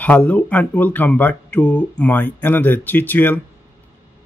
Hello and welcome back to my another tutorial.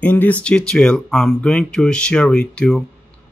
In this tutorial, I'm going to share with you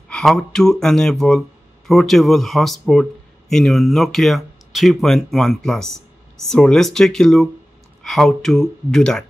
how to enable portable hotspot in your Nokia 3.1 Plus. So let's take a look how to do that.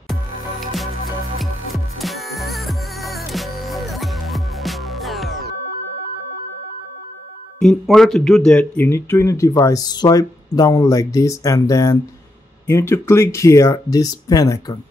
In order to do that, you need to in a device swipe down like this and then you need to click here this pen icon.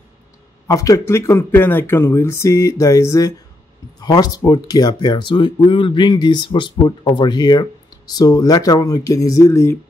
After click on pen icon we'll see there is a hotspot key appear. So we will bring this hotspot over here. So later on we can easily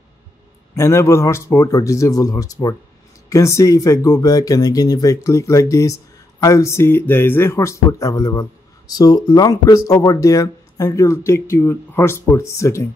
enable hotspot or disable hotspot. You can see if i go back and again if i click like this i will see there is a hotspot available. So long press over there and it will take you hotspot setting.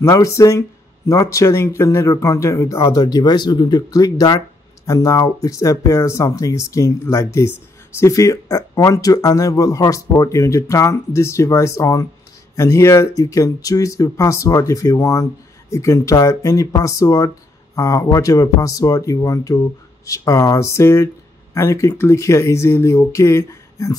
Now it's saying not sharing your network content with other device we're going to click that and now it's appear something skin like this. So if you uh, want to enable hotspot you need to turn this device on and here you can choose your password if you want. You can type any password uh, whatever password you want to uh, set and you can click here easily okay. And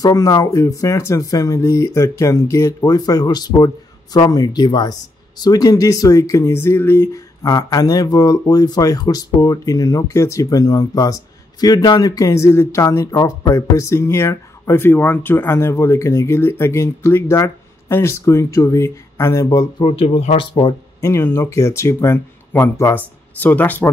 from now your friends and family uh, can get Wi-Fi hotspot from your device so within this way you can easily uh, enable Wi-Fi hotspot in a Nokia 3.1 Plus. If you're done, you can easily turn it off by pressing here or if you want to enable, you can again click that and it's going to be enable portable hotspot in your Nokia 3.1 Plus. So that's for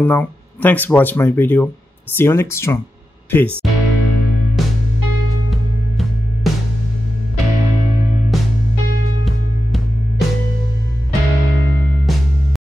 now. Thanks for watching my video. See you next time. Peace.